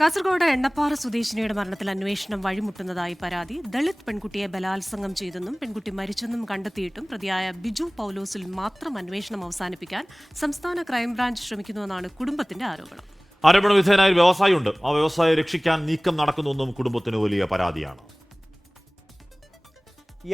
കാസർഗോഡ് എണ്ണപ്പാറ സ്വദേശിനിയുടെ മരണത്തിൽ അന്വേഷണം വഴിമുട്ടുന്നതായി പരാതി. ദളിത് പെൺകുട്ടിയെ ബലാത്സംഗം ചെയ്തെന്നും പെൺകുട്ടി മരിച്ചെന്നും കണ്ടെത്തിയിട്ടും പ്രതിയായ ബിജു പൌലോസിൽ മാത്രം അന്വേഷണം അവസാനിപ്പിക്കാൻ സംസ്ഥാന ക്രൈംബ്രാഞ്ച് ശ്രമിക്കുന്നുവെന്നാണ് കുടുംബത്തിന്റെ ആരോപണം. ആരോപണ വിധേയനായ ഒരു വ്യവസായിയുണ്ട്. ആ വ്യവസായം രക്ഷിക്കാൻ നീക്കം നടക്കുന്നുവെന്നും കുടുംബത്തിന് വലിയ പരാതിയാണ്.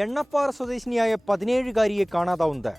എണ്ണപ്പാറ സ്വദേശിനിയായ പതിനേഴുകാരിയെ കാണാതാവുന്നത്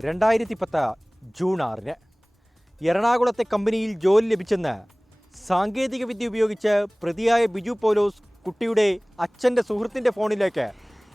രണ്ടായിരത്തി പത്ത് ജൂൺ ആറിന്. എറണാകുളത്തെ കമ്പനിയിൽ ജോലി ലഭിച്ചെന്ന് സാങ്കേതികവിദ്യ ഉപയോഗിച്ച് പ്രതിയായ ബിജു പോലോസ് കുട്ടിയുടെ അച്ഛന്റെ സുഹൃത്തിന്റെ ഫോണിലേക്ക്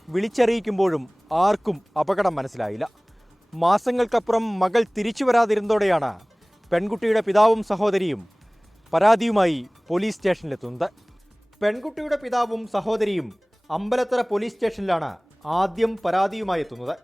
വിളിച്ചറിയിക്കുമ്പോഴും ആർക്കും അപകടം മനസ്സിലായില്ല. മാസങ്ങൾക്കപ്പുറം മകൾ തിരിച്ചു വരാതിരുന്നതോടെയാണ് പെൺകുട്ടിയുടെ പിതാവും സഹോദരിയും പരാതിയുമായി പോലീസ് സ്റ്റേഷനിലെത്തുന്നത്. പെൺകുട്ടിയുടെ പിതാവും സഹോദരിയും അമ്പലത്തറ പോലീസ് സ്റ്റേഷനിലാണ് ആദ്യം പരാതിയുമായി എത്തുന്നത്.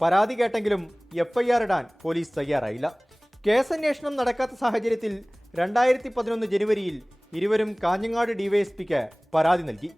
പരാതി കേട്ടെങ്കിലും എഫ്ഐആർ ഇടാൻ പോലീസ് തയ്യാറായില്ല. കേസന്വേഷണം നടക്കാത്ത സാഹചര്യത്തിൽ രണ്ടായിരത്തി പതിനൊന്ന് ജനുവരിയിൽ ഇരുവരും കാഞ്ഞങ്ങാട് ഡിവൈഎസ്പിക്ക് പരാതി നൽകി.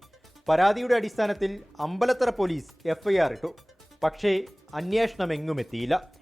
പരാതിയുടെ അടിസ്ഥാനത്തിൽ അമ്പലത്തറ പോലീസ് എഫ്ഐആർ ഇട്ടു. പക്ഷേ അന്വേഷണം എങ്ങും എത്തിയില്ല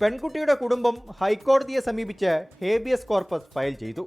പെൺകുട്ടിയുടെ കുടുംബം ഹൈക്കോടതിയെ സമീപിച്ച് ഹേബിയസ് കോർപ്പസ് ഫയൽ ചെയ്തു.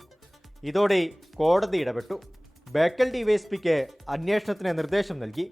ഇതോടെ കോടതി ഇടപെട്ടു. ബേക്കൽ ഡിവൈഎസ്പിക്ക് അന്വേഷണത്തിന് നിർദ്ദേശം നൽകി.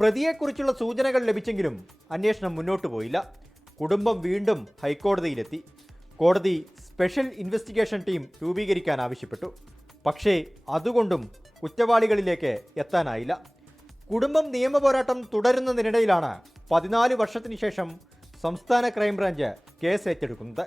പ്രതിയെക്കുറിച്ചുള്ള സൂചനകൾ ലഭിച്ചെങ്കിലും അന്വേഷണം മുന്നോട്ടു പോയില്ല. കുടുംബം വീണ്ടും ഹൈക്കോടതിയിലെത്തി. കോടതി സ്പെഷ്യൽ ഇൻവെസ്റ്റിഗേഷൻ ടീം രൂപീകരിക്കാൻ ആവശ്യപ്പെട്ടു. പക്ഷേ അതുകൊണ്ടും കുറ്റവാളികളിലേക്ക് എത്താനായില്ല. കുടുംബം നിയമപോരാട്ടം തുടരുന്നതിനിടയിലാണ് പതിനാല് വർഷത്തിന് ശേഷം സംസ്ഥാന ക്രൈംബ്രാഞ്ച് കേസ് ഏറ്റെടുക്കുന്നത്.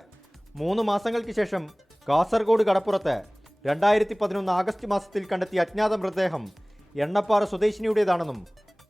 മൂന്ന് മാസങ്ങൾക്ക് ശേഷം കാസർഗോഡ് കടപ്പുറത്ത് രണ്ടായിരത്തി പതിനൊന്ന് ആഗസ്റ്റ് മാസത്തിൽ കണ്ടെത്തിയ അജ്ഞാത മൃതദേഹം എണ്ണപ്പാറ സ്വദേശിനിയുടേതാണെന്നും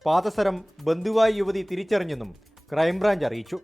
പാദസരം ബന്ധുവായ യുവതി തിരിച്ചറിഞ്ഞെന്നും ക്രൈംബ്രാഞ്ച് അറിയിച്ചു.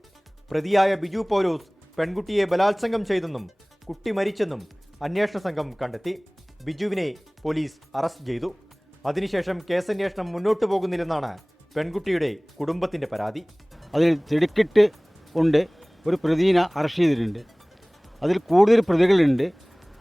പ്രതിയായ ബിജു പൗലൂസ് പെൺകുട്ടിയെ ബലാത്സംഗം ചെയ്തെന്നും കുട്ടി മരിച്ചെന്നും അന്വേഷണ സംഘം കണ്ടെത്തി. ബിജുവിനെ പോലീസ് അറസ്റ്റ് ചെയ്തു. അതിനുശേഷം കേസന്വേഷണം മുന്നോട്ടു പോകുന്നില്ലെന്നാണ് പെൺകുട്ടിയുടെ കുടുംബത്തിന്റെ പരാതി. അതിൽ തിടുക്കിട്ട് കൊണ്ട് ഒരു പ്രതിനെ അറസ്റ്റ് ചെയ്തിട്ടുണ്ട്. അതിൽ കൂടുതൽ പ്രതികളുണ്ട്.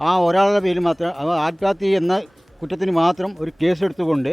ആ ഒരാളുടെ പേര് മാത്രം ആത്മഹത്യ എന്ന കുറ്റത്തിന് മാത്രം ഒരു കേസെടുത്തുകൊണ്ട്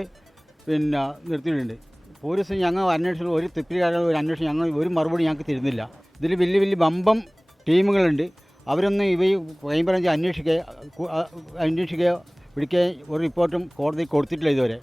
പിന്നെ നിർത്തിയിട്ടുണ്ട്. പോലീസ് ഞങ്ങൾ അന്വേഷണം ഒരു തൃപ്തികാരം ഒരു അന്വേഷണം ഞങ്ങൾ ഒരു മറുപടി ഞങ്ങൾക്ക് തരുന്നില്ല. ഇതിൽ വലിയ വലിയ ബമ്പം ടീമുകളുണ്ട്. അവരൊന്നും ഇവ ക്രൈംബ്രാഞ്ച് അന്വേഷിക്കുക അന്വേഷിക്കുകയോ ആ, അന്വേഷിക്കുക പിടിക്കുക ഒരു റിപ്പോർട്ടും കോടതി കൊടുത്തിട്ടില്ല ഇതുവരെ.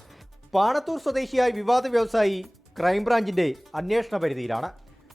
പാണത്തൂർ സ്വദേശിയായ വിവാദ വ്യവസായി ക്രൈംബ്രാഞ്ചിന്റെ അന്വേഷണ പരിധിയിലാണ്.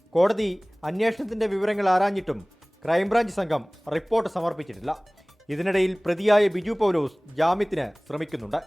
കോടതി അന്വേഷണത്തിന്റെ വിവരങ്ങൾ ആരാഞ്ഞിട്ടും ക്രൈംബ്രാഞ്ച് സംഘം റിപ്പോർട്ട് സമർപ്പിച്ചിട്ടില്ല. ഇതിനിടയിൽ പ്രതിയായ ബിജു പൗലോസ് ജാമ്യത്തിന് ശ്രമിക്കുന്നുണ്ട്.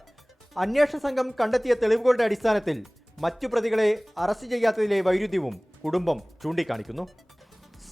അന്വേഷണ സംഘം കണ്ടെത്തിയ തെളിവുകളുടെ അടിസ്ഥാനത്തിൽ മറ്റു പ്രതികളെ അറസ്റ്റ് ചെയ്യാത്തതിലെ വൈരുദ്ധ്യവും കുടുംബം ചൂണ്ടിക്കാണിക്കുന്നു.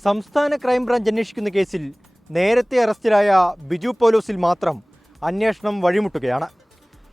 സംസ്ഥാന ക്രൈംബ്രാഞ്ച് അന്വേഷിക്കുന്ന കേസിൽ നേരത്തെ അറസ്റ്റിലായ ബിജു പോലോസിൽ മാത്രം അന്വേഷണം വഴിമുട്ടുകയാണ്.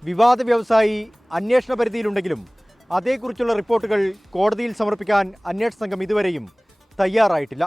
വിവാദ വ്യവസായി അന്വേഷണ പരിധിയിലുണ്ടെങ്കിലും അതേക്കുറിച്ചുള്ള റിപ്പോർട്ടുകൾ കോടതിയിൽ സമർപ്പിക്കാൻ അന്വേഷണ സംഘം ഇതുവരെയും തയ്യാറായിട്ടില്ല.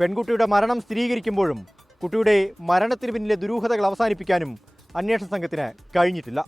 പെൺകുട്ടിയുടെ മരണം സ്ഥിരീകരിക്കുമ്പോഴും കുട്ടിയുടെ മരണത്തിന് പിന്നിലെ ദുരൂഹതകൾ അവസാനിപ്പിക്കാനും അന്വേഷണ സംഘത്തിന് കഴിഞ്ഞിട്ടില്ല.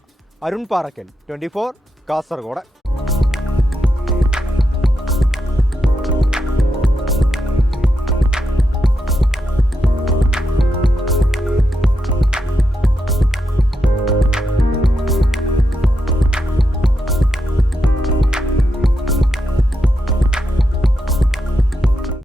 അരുൺ പാറക്കൽ ട്വന്റി കാസർഗോഡ്.